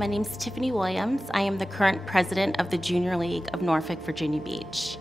my name is Tiffany Williams. I am the current president of the Junior League of Norfolk, Virginia Beach.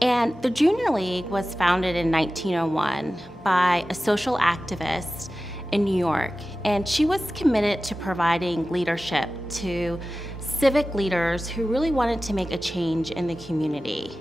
And the Junior League was founded in 1901 by a social activist in New York. And she was committed to providing leadership to civic leaders who really wanted to make a change in the community.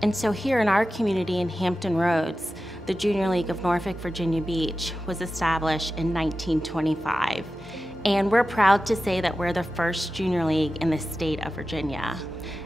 And so here in our community in Hampton Roads, the Junior League of Norfolk, Virginia Beach was established in 1925. And we're proud to say that we're the first junior league in the state of Virginia.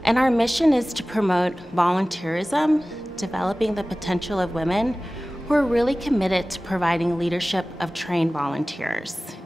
And our mission is to promote volunteerism, developing the potential of women who are really committed to providing leadership of trained volunteers.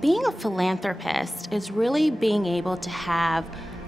Being a philanthropist is really being able to have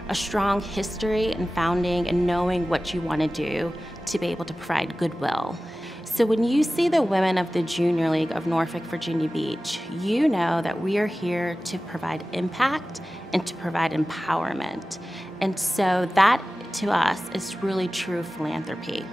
a strong history and founding and knowing what you want to do to be able to provide goodwill. So when you see the women of the Junior League of Norfolk, Virginia Beach, you know that we are here to provide impact and to provide empowerment. And so that to us is really true philanthropy.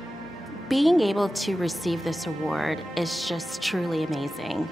Being able to receive this award is just truly amazing.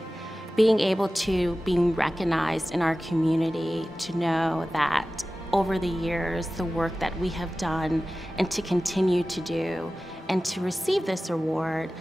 Being able to be recognized in our community to know that over the years, the work that we have done and to continue to do and to receive this award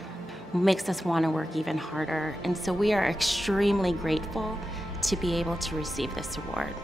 makes us want to work even harder. And so we are extremely grateful to be able to receive this award.